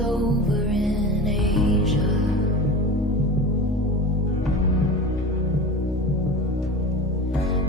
over in Asia.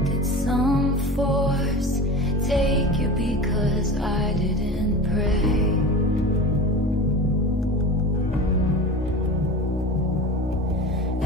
Did some force take you because I didn't pray?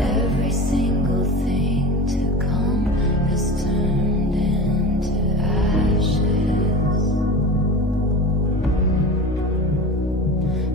Every single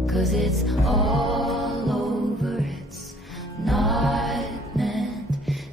Cause it's all over, it's not meant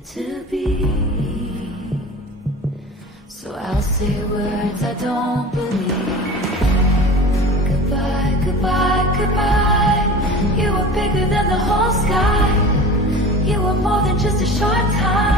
to be. So I'll say words I don't believe. Goodbye, goodbye, goodbye. You were bigger than the whole sky. You were more than just a short time.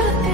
suerte.